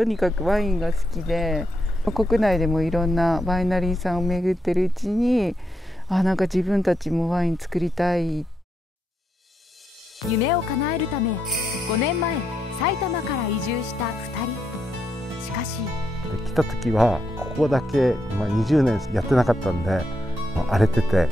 とにかくワインが好きで国内でもいろんなワイナリーさんを巡ってるうちにあなんか自分たちもワイン作りたい。夢を叶えるため5年前埼玉から移住した2人。しかし来た時はここだけ、まあ、20年やってなかったんで荒れてて。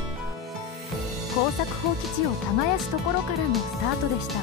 耕作放棄地を耕すところからのスタートでした。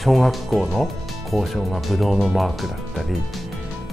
小学校の校章がブドウのマークだったり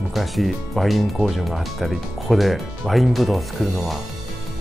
昔ワイン工場があったりここでワインブドウを作るのは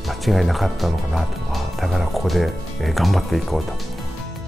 間違いなかったのかなとだからここで頑張っていこうと。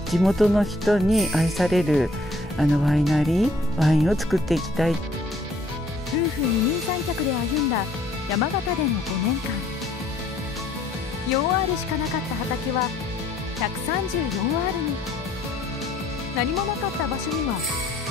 地元の人に愛されるあのワイナリーワインを作っていきたい。夫婦二人三脚で歩んだ山形での5年間。4R しかなかった畑は 134R に。何もなかった場所には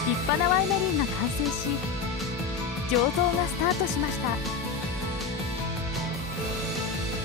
立派なワイナリーが完成し醸造がスタートしました。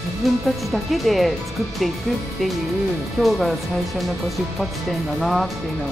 自分たちだけで作っていくっていう今日が最初のこう出発点だなっていうのを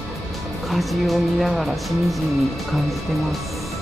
果汁を見ながらしみじみ感じてます。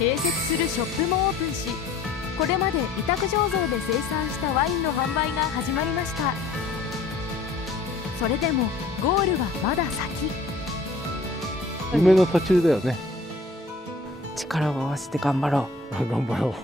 併設するショップもオープンしこれまで委託醸造で生産したワインの販売が始まりました。それでもゴールはまだ先夢の途中だよね。力を合わせて頑張ろう。頑張ろう。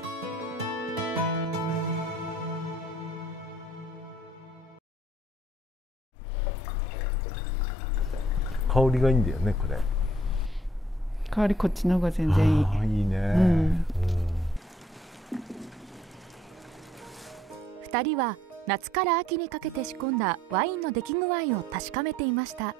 香りがいいんだよねこれ。香りこっちの方が全然いい。あいいね、うん。うん2人は夏から秋にかけて仕込んだワインの出来具合を確かめていました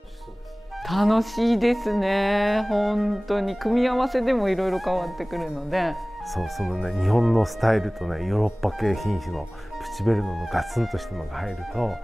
楽しいですね。本当に。組み合わせでもいろいろ変わってくるので。そうそのね日本のスタイルとねヨーロッパ系品種のプチベルノのガツンとしたのが入ると、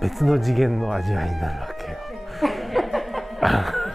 別の次元の味わいになるわけよ。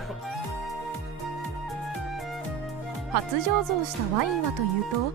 初醸造したワインはというと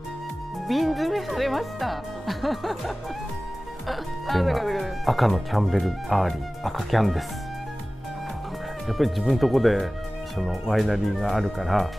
瓶詰めされました。赤のキャンベルアーリー赤キャンですやっぱり自分のとこでそのワイナリーがあるから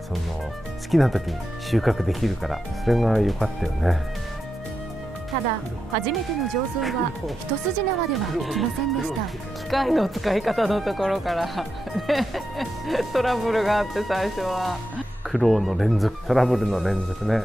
その好きな時に収穫できるからそれが良かったよね。ただ初めての醸造は一筋縄ではいきませんでした。機械の使い方のところから、ね、トラブルがあって最初は。苦労の連続トラブルの連続ね。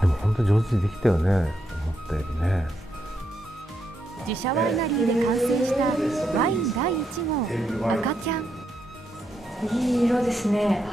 でも本当上手にできたよね。思ったよりね自社ワイナリーで完成したワイン第1号赤キャン。いい色ですね。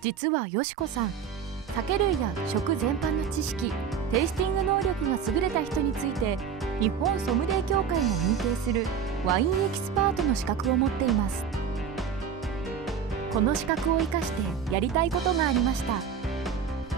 実はよしこさん酒類や食全般の知識テイスティング能力が優れた人について日本ソムリエ協会が認定するワインエキスパートの資格を持っています。この資格を生かしてやりたいことがありました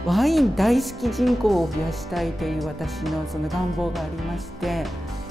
ワイン大好き人口を増やしたいという私のその願望がありまして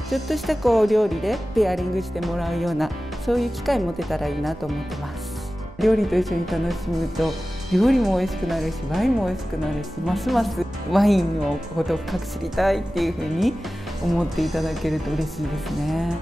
ちょっとしたこう料理でペアリングしてもらうようなそういう機会持てたらいいなと思ってます。料理と一緒に楽しむと料理も美味しくなるしワインも美味しくなるしますますワインのことを深く知りたいっていうふうに思っていただけると嬉しいですね。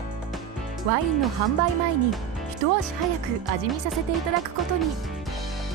ワインの販売前に一足早く味見させていただくことに。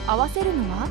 合わせるのは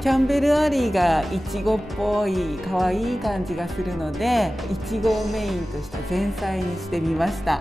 キャンベルアリーがいちごっぽい可愛い感じがするのでいちごをメインとした前菜にしてみました。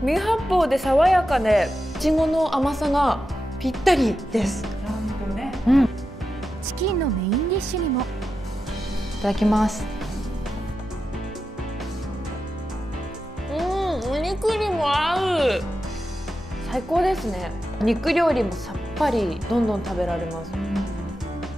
未発泡で爽やかでいちごの甘さがぴったりです。ね、うん、チキンのメインディッシュにも。いただきます肉にも合う。最高ですね。肉料理もさっぱりどんどん食べられます、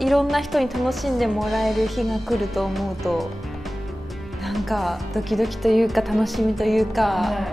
うん、いろんな人に楽しんでもらえる日が来ると思うとなんかドキドキというか楽しみというか、は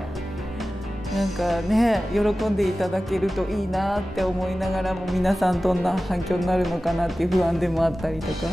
い。なんかね喜んでいただけるといいなって思いながらも皆さんどんな反響になるのかなっていう不安でもあったりとか。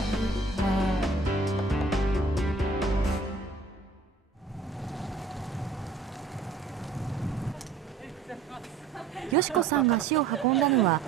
よしこさんが足を運んだのは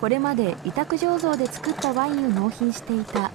これまで委託醸造で作ったワインを納品していた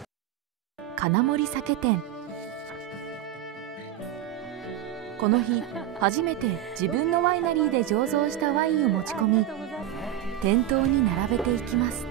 金森酒店。この日初めて自分のワイナリーで醸造したワインを持ち込み店頭に並べていきます。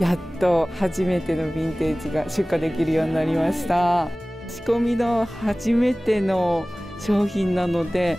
やっと初めてのヴィンテージが出荷できるようになりました。仕込みの初めての商品なので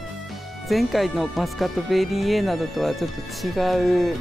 前回のマスカットベリー A などとはちょっと違う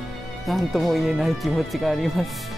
何とも言えない気持ちがあります。す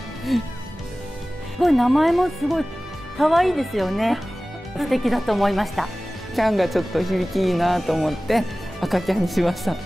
ごい名前もすごい可愛いですよね。素敵だと思いました。キャンがちょっと響きいいなと思って赤キャンにしました。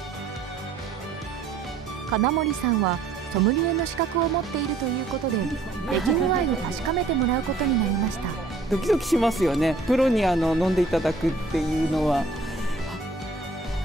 金森さんはソムリエの資格を持っているということで出来具合を確かめてもらうことになりましたドキドキしますよねプロにあの飲んでいただくっていうのは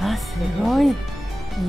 あすごい。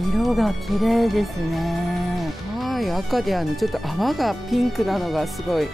色が綺麗ですね。はい赤であのちょっと泡がピンクなのがすごい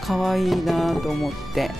可愛いなと思って。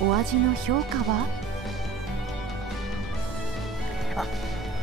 お味の評価は？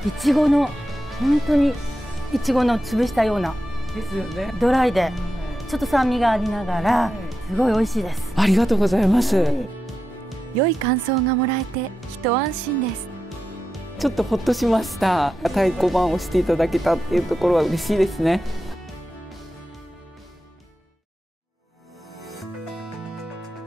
いちごの本当にいちごの潰したようなですよね。ドライでちょっと酸味がありながらすごい美味しいです。ありがとうございます。良い感想がもらえて一安心ですちょっとほっとしました。太鼓判をしていただけたっていうところは嬉しいですね。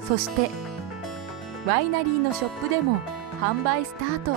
そしてワイナリーのショップでも販売スタート。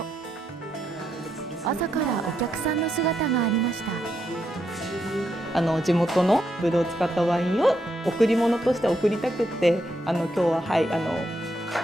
朝からお客さんの姿がありました。あの地元のブドウを使ったワインを贈り物として送りたくってあの今日ははいあの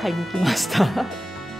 買いに来ました。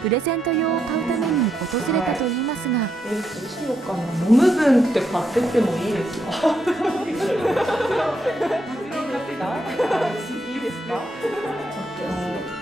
プレゼント用を買うために訪れたといいますがえどうしようかな飲む分って買ってってもいいですか？いいですか？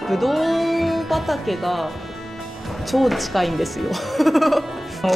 ブドウ畑が超近いんですよ。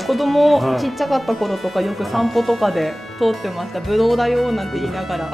子供はいちっちゃかった頃とかよく散歩とかで通ってました。ブドウだよなんて言いながら。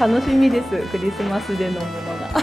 うん、楽しみです。クリスマスで飲むのが。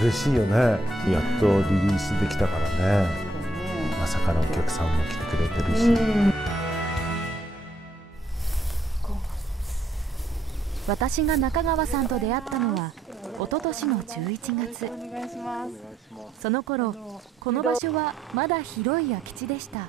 嬉しいよね。やっとリリースできたからね。まさかのお客さんも来てくれてるし、私が中川さんと出会ったのは一昨年の11月。その頃この場所はまだ広い空き地でした。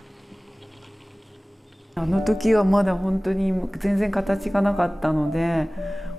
あの時はまだ本当に全然形がなかったので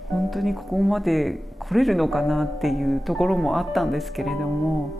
本当にここまで来れるのかなっていうところもあったんですけれども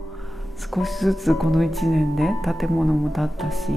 少しずつこの1年で建物も建ったし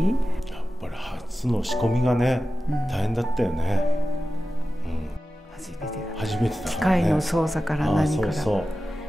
やっぱり初の仕込みがね、うん。大変だったよね、初めてだうん、初めてだね。械の操作から何から。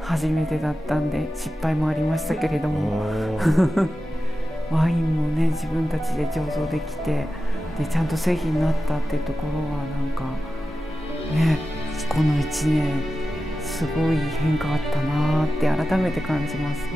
初めてだったんで失敗もありましたけれどうもん ワインもね自分たちで醸造できてでちゃんと製品になったっていうところはなんかねこの1年すごい変化あったなーって改めて感じますね。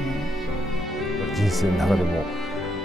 人生の中でも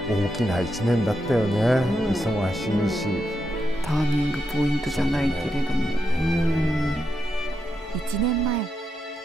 大きな一年だったよね、うん。忙しいし、ターニングポイントじゃないけれども、うん1年前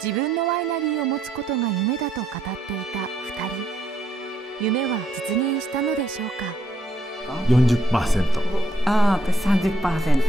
自分のワイナリーを持つことが夢だと語っていた2人。夢は実現したのでしょうか？40%ああ私30%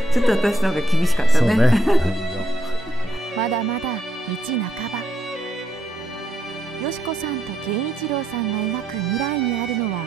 ちょっと私の方が厳しかったね。ね。まだまだ道半ば。よしこさんと健一郎さんが描く未来にあるのは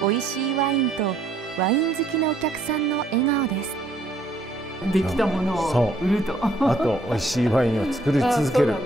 美味しいワインとワイン好きなお客さんの笑顔です。できたものをそう。売ると。あと美味しいワインを作り続ける。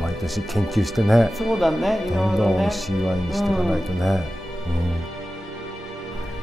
毎年研究してね。そうだねいどんどん美味しいワインにしていかないとね、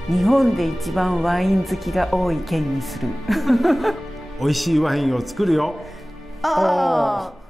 日本で一番ワイン好きが多い県にする。う ん美味しいワインを作るよ。ああ